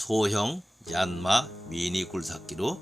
소형 얀마 미니 굴삭기로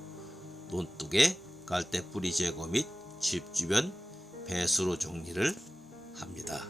논둑에 갈대 뿌리 제거 및 집 주변 배수로 정리를 합니다.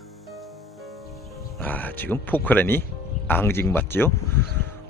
아, 지금 포크레인이 앙직 맞지요?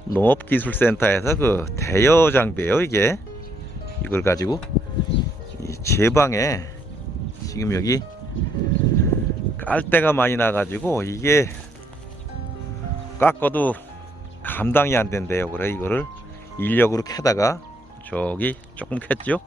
농업기술센터에서 그 대여 장비예요, 이게. 이걸 가지고 이 제방에 지금 여기 깔때가 많이 나가지고 이게 깎아도 감당이 안 된대요. 그래 이거를 인력으로 캐다가 저기 조금 캤죠?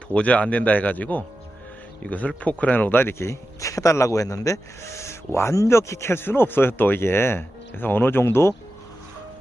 도저히 안 된다 해가지고 이것을 포크레인으로다 이렇게 캐달라고 했는데 완벽히 캘 수는 없어요 또 이게 그래서 어느 정도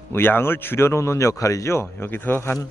뭐 양을 줄여놓는 역할이죠 여기서 한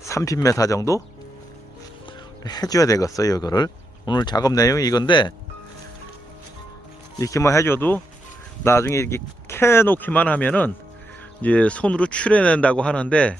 30m 정도 해줘야 되겠어요 이거를 오늘 작업 내용이 이건데 이렇게만 해줘도 나중에 이렇게 캐 놓기만 하면은 이제 손으로 추려낸다고 하는데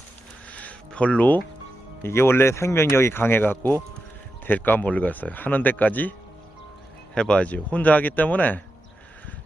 별로 이게 원래 생명력이 강해 갖고 될까 모르겠어요. 하는 데까지 해봐야죠 혼자 하기 때문에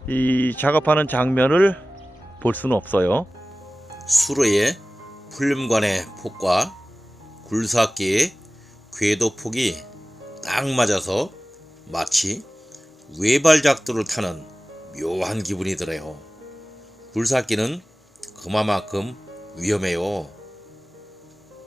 이 작업하는 장면을 볼 수는 없어요. 수로의 풀림관의 폭과 굴삭기의 궤도 폭이 딱 맞아서 마치 외발작도를 타는 묘한 기분이 들어요. 굴삭기는 그만큼 위험해요.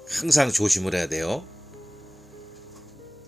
항상 조심을 해야 돼요.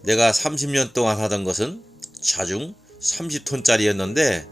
내가 30년 동안 하던 것은 자중 30톤짜리였는데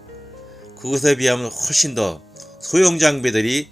그것에 비하면 훨씬 더 소형 장비들이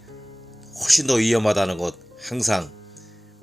훨씬 더 위험하다는 것 항상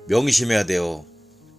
명심해야 돼요.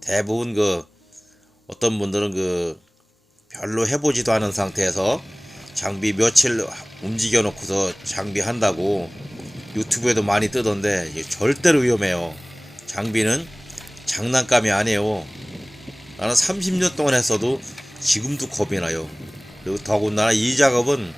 대부분 그 어떤 분들은 그 별로 해보지도 않은 상태에서 장비 며칠 움직여 놓고서 장비 한다고 유튜브에도 많이 뜨던데 절대로 위험해요. 장비는 장난감이 아니에요. 나는 30년 동안 했어도 지금도 겁이 나요. 그리고 더군다나 이 작업은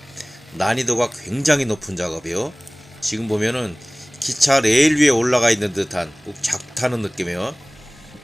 난이도가 굉장히 높은 작업이요. 지금 보면은 기차 레일 위에 올라가 있는 듯한 꼭 작타는 느낌이에요.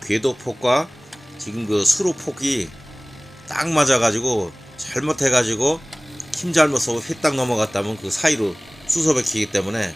궤도폭과 지금 그 수로폭이 딱 맞아가지고 잘못해가지고 힘 잘못 써서 휘딱 넘어갔다면 그 사이로 수소 백히기 때문에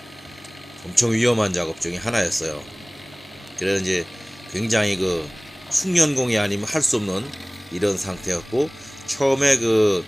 엄청 위험한 작업 중에 하나였어요. 그래서 이제 굉장히 그 숙련공이 아니면 할 수 없는 이런 상태였고 처음에 그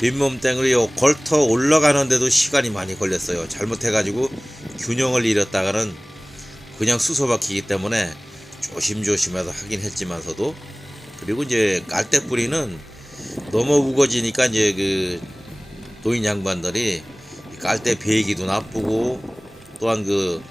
빈몸땡을 요 걸터 올라가는데도 시간이 많이 걸렸어요. 잘못해가지고 균형을 잃었다가는 그냥 수소박히기 때문에 조심조심해서 하긴 했지만서도 그리고 이제 깔대 뿌리는 너무 우거지니까 이제 그 노인 양반들이 깔대 베기도 나쁘고 또한 그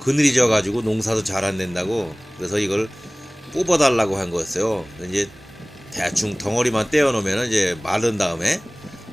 그늘이 져가지고 농사도 잘 안 된다고 그래서 이걸 뽑아달라고 한 거였어요. 이제 대충 덩어리만 떼어놓으면 이제 마른 다음에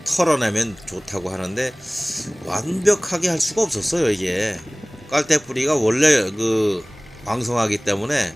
털어내면 좋다고 하는데 완벽하게 할 수가 없었어요 이게. 깔대 뿌리가 원래 그 왕성하기 때문에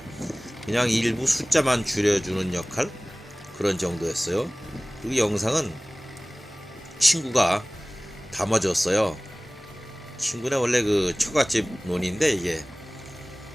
그냥 일부 숫자만 줄여주는 역할? 그런 정도였어요. 그리고 영상은 친구가 담아줬어요 친구는 원래 그 처갓집 논인데 이게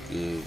그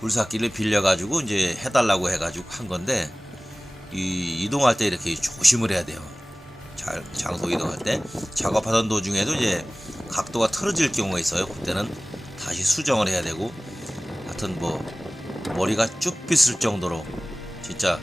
굴삭기를 빌려가지고 이제 해달라고 해가지고 한 건데 이 이동할 때 이렇게 조심을 해야 돼요. 잘 장소 이동할 때 작업하던 도중에도 이제 각도가 틀어질 경우가 있어요. 그때는 다시 수정을 해야 되고 하여튼 뭐 머리가 쭉 빗을 정도로 진짜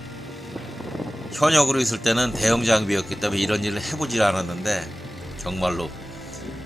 현역으로 있을 때는 대형 장비였기 때문에 이런 일을 해보질 않았는데 정말로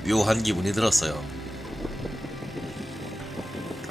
묘한 기분이 들었어요.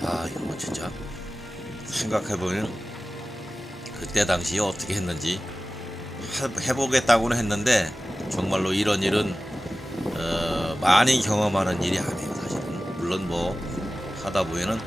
아 이거 진짜 생각해보면 그때 당시에 어떻게 했는지 해- 해보겠다고는 했는데 정말로 이런 일은 어, 많이 경험하는 일이 아니에요 사실은 물론 뭐 하다 보면은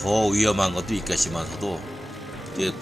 더 위험한 것도 있겠지만서도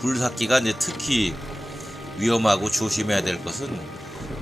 굴삭기가 이제 특히 위험하고 조심해야 될 것은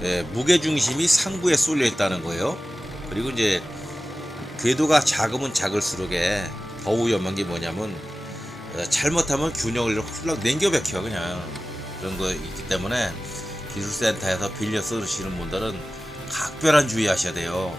예, 무게 중심이 상부에 쏠려 있다는 거예요. 그리고 이제 궤도가 작으면 작을수록에 더 위험한 게 뭐냐면 어, 잘못하면 균형을 훌렁 냉겨백혀 그냥 그런 거 있기 때문에 기술센터에서 빌려 쓰시는 분들은 각별한 주의하셔야 돼요.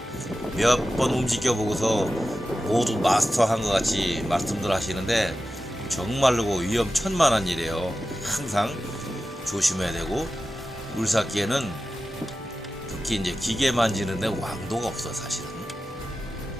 몇 번 움직여 보고서 모두 마스터한 것 같이 말씀들 하시는데 정말로 그 위험천만한 일이에요. 항상 조심해야 되고 물 삭기에는 특히 이제 기계 만지는데 왕도가 없어 사실은.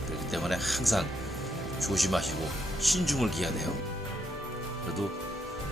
그렇기 때문에 항상 조심하시고 신중을 기해야 돼요. 그래도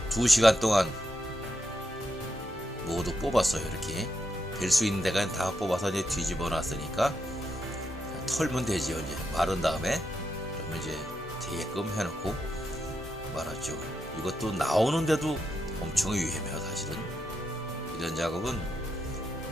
두 시간 동안 모두 뽑았어요. 이렇게 될 수 있는 데가 다 뽑아서 이제 뒤집어 놨으니까 털면 되지요. 이제 마른 다음에 그러면 이제 되게끔 해놓고 말았죠. 이것도 나오는데도 엄청 위험해요. 사실은 이런 작업은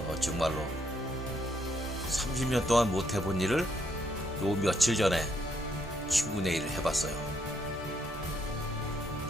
어, 정말로 30년 동안 못 해본 일을 요 며칠 전에 친구 내일을 해봤어요.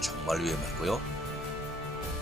정말 위험했고요.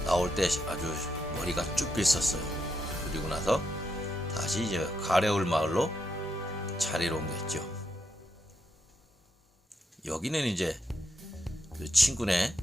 나올 때 아주 머리가 쭉 빗었어요. 그리고 나서 다시 이제 가래울 마을로 자리를 옮겼죠. 여기는 이제 그 친구네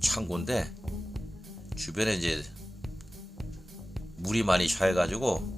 창고인데 주변에 이제 물이 많이 차여가지고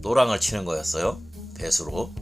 노랑을 치는 거였어요. 배수로.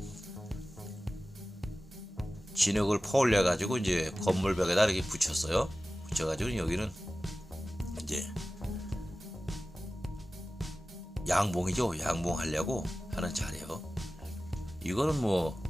진흙을 퍼올려 가지고 이제 건물 벽에다 이렇게 붙였어요. 붙여 가지고 여기는 이제 양봉이죠. 양봉 하려고 하는 자리예요. 이거는 뭐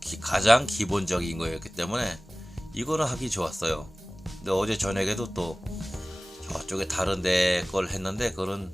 기- 가장 기본적인 거였기 때문에 이거는 하기 좋았어요. 근데 어제 저녁에도 또 저쪽에 다른 데 걸 했는데 그거는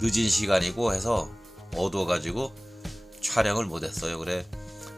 늦은 시간이고 해서 어두워가지고 촬영을 못했어요. 그래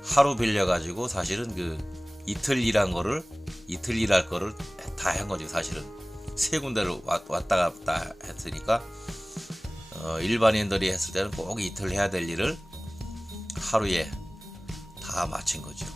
하루 빌려가지고 사실은 그 이틀 일한 거를 이틀 일할 거를 다 한 거죠. 사실은 세 군데를 왔- 왔다 갔다 했으니까 어, 일반인들이 했을 때는 꼭 이틀 해야 될 일을 하루에 다 마친 거죠.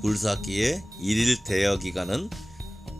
굴삭기의 일일 대여 기간은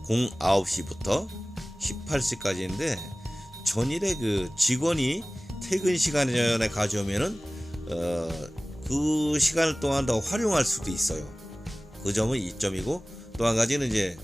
09시부터 18시까지인데 전일에 그 직원이 퇴근 시간 전에 가져오면은 어, 그 시간을 동안 더 활용할 수도 있어요. 그 점은 이점이고 또 한 가지는 이제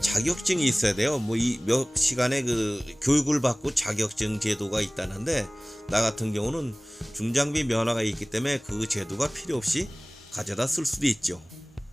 자격증이 있어야 돼요. 뭐 이 몇 시간에 그 교육을 받고 자격증 제도가 있다는데 나 같은 경우는 중장비 면허가 있기 때문에 그 제도가 필요 없이 가져다 쓸 수도 있죠.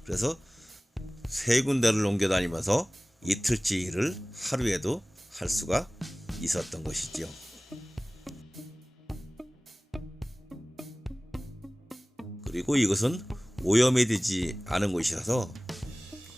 그래서 세 군데를 옮겨 다니면서 이틀치 일을 하루에도 할 수가 있었던 것이죠. 그 리고 이것은 오염이 되지 않은 곳이라서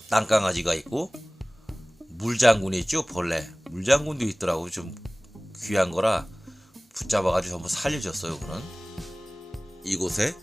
땅강아지가 있고 물장군이 있죠 벌레. 물장군도 있더라고. 좀 귀한 거라 붙잡아가지고 전부 살려줬어요 그는. 이곳에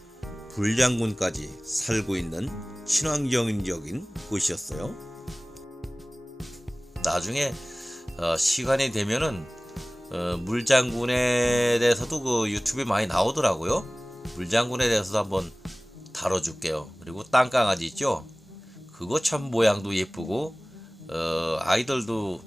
불장군까지 살고 있는 친환경적인 곳이었어요. 나중에 어, 시간이 되면은 어, 물장군에 대해서도 그 유튜브에 많이 나오더라고요 물장군에 대해서도 한번 다뤄줄게요 그리고 땅강아지 있죠 그거 참 모양도 예쁘고 어, 아이들도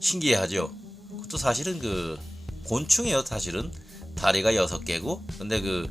신기해하죠. 그것도 사실은 그 곤충이에요. 사실은 다리가 여섯 개고 근데 그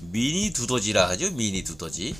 미니 두더지라 하죠. 미니 두더지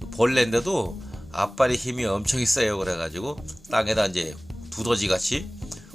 그 벌레인데도 앞발에 힘이 엄청 있어요. 그래가지고 땅에다 이제 두더지 같이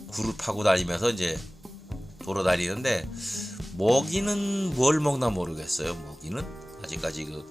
굴을 파고 다니면서 이제 돌아다니는데 먹이는 뭘 먹나 모르겠어요. 먹이는 아직까지 그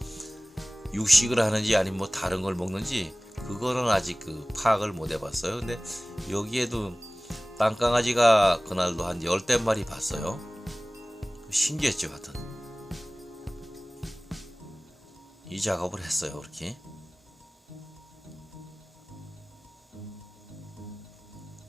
육식을 하는지 아니면 뭐 다른 걸 먹는지 그거는 아직 그 파악을 못 해봤어요. 근데 여기에도 땅강아지가 그날도 한 열댓 마리 봤어요. 신기했죠, 하여튼. 이 작업을 했어요, 그렇게.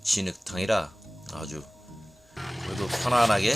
진흙탕이라 아주 그래도 편안하게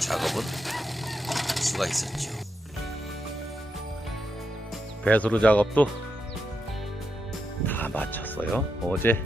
작업은 할 수가 있었죠. 배수로 작업도 다 마쳤어요. 어제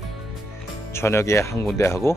저녁에 한 군데 하고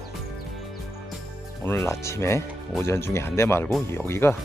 오늘 아침에 오전 중에 한 대 말고 여기가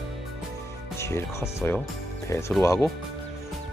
제일 컸어요. 배수로 하고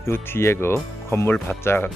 요 뒤에 그 건물 바짝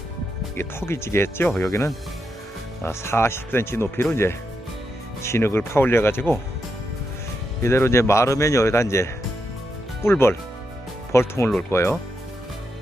이게 턱이 지게 했죠. 여기는 40cm 높이로 이제 진흙을 파올려 가지고 이대로 이제 마르면 여기다 이제 꿀벌 벌통을 놓을 거예요.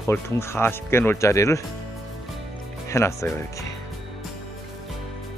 벌통 40개 놓을 자리를 해놨어요 이렇게.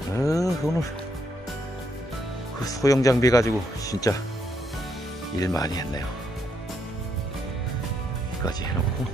어, 오늘 그 소형 장비 가지고 진짜 일 많이 했네요. 여기까지 해놓고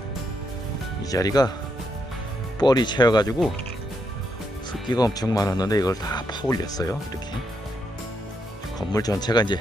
이 자리가 뻘이 채여가지고 습기가 엄청 많았는데 이걸 다 파올렸어요 이렇게. 건물 전체가 이제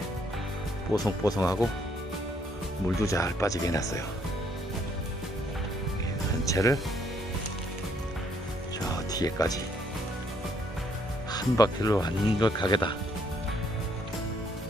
뽀송뽀송하고 물도 잘 빠지게 해놨어요. 한 채를 저 뒤에까지 한 바퀴를 완벽하게 다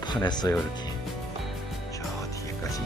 파냈어요. 이렇게 저 뒤에까지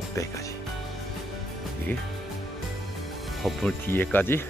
꼭대기까지 이 허물 뒤에까지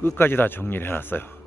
끝까지 다 정리를 해놨어요.